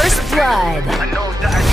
First blood.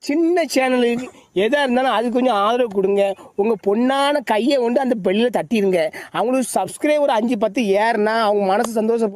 சின்ன சேனலுக்கு எதாக இருந்தாலும் அது கொஞ்சம் ஆதரவு கொடுங்க. உங்கள் பொண்ணான கையை கொண்டு அந்த பெல்லில் தட்டிடுங்க அவங்களுக்கு சப்ஸ்கிரைபர் அஞ்சு பத்து ஏறுனா அவங்க மனசு சந்தோஷம்